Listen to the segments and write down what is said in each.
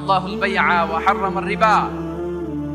রিবা।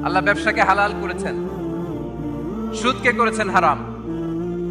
আল্লাহ ব্যবসাকে হালাল করেছেন, সুদকে করেছেন হারাম।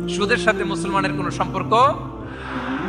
সুদের সাথে মুসলমানের কোনো সম্পর্ক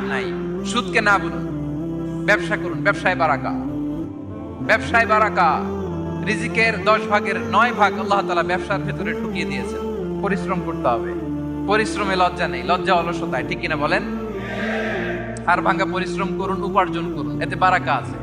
নাই। সুদকে না বলুন ব্যবসা করুন, ব্যবসায় বারাকা। ব্যবসায় বারাকা, রিজিকের দশ ভাগের নয় ভাগ আল্লাহ তালা ব্যবসার ভেতরে ঢুকিয়ে দিয়েছেন। পরিশ্রম করতে হবে। পরিশ্রমে লজ্জা নেই, লজ্জা অলসতায়, ঠিক কিনা বলেন? আর ভাঙ্গা পরিশ্রম করুন, উপার্জন করুন, এতে বারাকা আছে।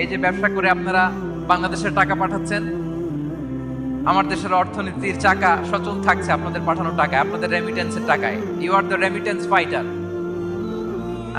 এই যে ব্যবসা করে আপনারা বাংলাদেশের টাকা পাঠাচ্ছেন, আমার দেশের অর্থনীতির চাকা সচল থাকছে আপনাদের পাঠানো টাকায়, আপনাদের রেমিটেন্সের টাকায়। You are the remittance fighter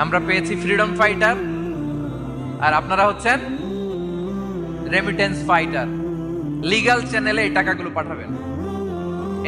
আমরা পেয়েছি ফ্রিডম ফাইটার আর আপনারা হচ্ছেন রেমিটেন্স ফাইটার লিগ্যাল চ্যানেলে এই টাকাগুলো পাঠাবেন।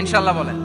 ইনশাল্লাহ বলেন।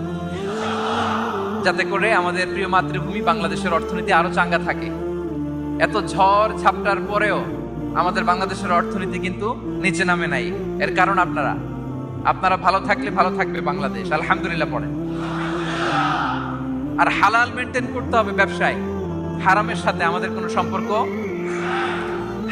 যাতে করে আমাদের প্রিয় মাতৃভূমি বাংলাদেশের অর্থনীতি আরও চাঙ্গা থাকে। এত ঝড়, ঝাপটার পরেও আমাদের বাংলাদেশের অর্থনীতি কিন্তু নিচে নামে নাই। এর কারণ আপনারা। আপনারা ভালো থাকলে ভালো থাকবে বাংলাদেশ। আলহামদুলিল্লাহ পড়েন। আর হালাল মেনটেন করতে হবে ব্যবসায়। হারামের সাথে আমাদের কোনো সম্পর্ক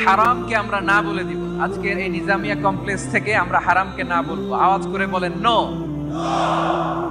হারামকে আমরা না বলে দিব। আজকে এই নিজামিয়া কমপ্লেক্স থেকে আমরা হারামকে না বলব। আওয়াজ করে বলেন নো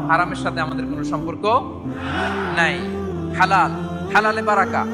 হারামের সাথে আমাদের কোনো সম্পর্ক নাই। হালাল। হালালে বারাকা।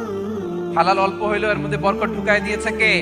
হালাল অল্প হইলেও এর মধ্যে বরকত ঢুকায় দিয়েছে কে?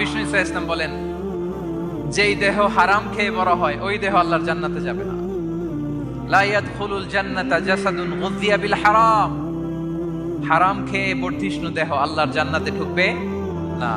বিষ্ণু ইসা ইসলাম বলেন, যেই দেহ হারাম খেয়ে বড় হয়, ওই দেহ আল্লাহর জান্নাতে যাবে না। লা ইয়াদখুলুল জান্নাতা জাসাদুন গুযিয়া বিল হারাম। হারাম খেয়ে বর্ধিষ্ণু দেহ আল্লাহর জান্নাতে ঢুকবে না।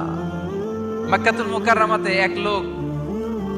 মক্কাতুল মুকাররমাতে এক লোক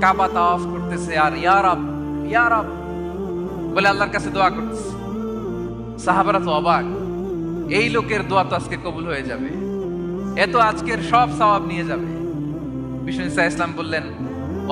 কাবা তাওয়াফ করতেছে আর ইয়া রব ইয়া রব বলে আল্লাহর কাছে দোয়া করতেছে। সাহাবারা তো অবাক, এই লোকের দোয়া তো আজকে কবুল হয়ে যাবে। এ তো আজকের সব সওয়াব নিয়ে যাবে। বিষ্ণু ইসা ইসলাম বললেন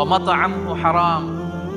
অমাত আমহু হারাম।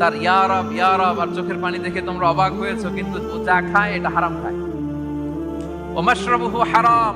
তার ইয়ারব ইয়ারব আর চোখের পানি দেখে তোমরা অবাক হয়েছো, কিন্তু ও যা খায় এটা হারাম খায়। ওমাশরাবুহু হারাম,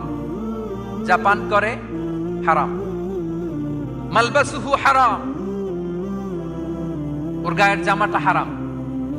যা পান করে হারাম। মালবাসুহু হারাম, ওর গায়ের জামাটা হারাম।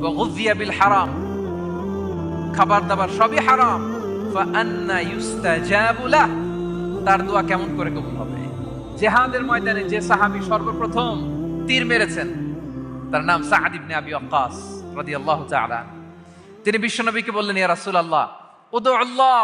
ও গুযিয়া বিল হারাম, খাবার দাবার সবই হারাম। ফাআন্না ইউস্তাজাবু লাহ, তার দোয়া কেমন করে কবুল হবে? জেহাদের ময়দানে যে সাহাবি সর্বপ্রথম তীর মেরেছেন, তার নাম সাআদ ইবনে আবি ওয়াক্কাস রাদিয়াল্লাহু তাআলা তিনি বিশ্বনবীকে বললেন, ইয়া রাসূলুল্লাহ উদু আল্লাহ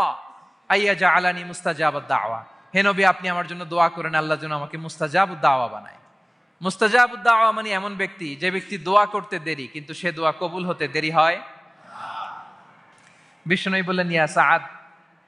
আইয়া জাআলানি মুস্তাজাবাদ দাওয়া হে নবী, আপনি আমার জন্য দোয়া করেন, আল্লাহ যেন আমাকে মুস্তাজাবুদ দাওয়া বানায়। মুস্তাজাবুদ দাওয়া মানে এমন ব্যক্তি, যে ব্যক্তি দোয়া করতে দেরি, কিন্তু সে দোয়া কবুল হতে দেরি হয়। বিষ্ণু বললেন, ইয়া সাআদ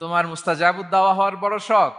তোমার মুস্তাজাবুদ দাওয়া হওয়ার বড় শখ।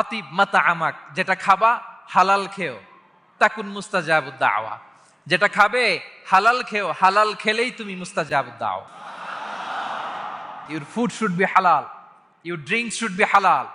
আতিব মাতা আমাক, যেটা খাবা হালাল খেও। তাকুন মুস্তাজাবুদ দাওয়া। যেটা খাবে হালাল খেও, হালাল খেলেই তুমি মুস্তাজাবুদ দাও। Your food should be halal your drinks should be halal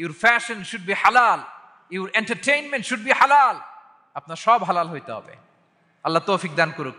your fashion should be halal your entertainment should be halal আপনার সব হালাল হইতে হবে। আল্লাহ তৌফিক দান করুক।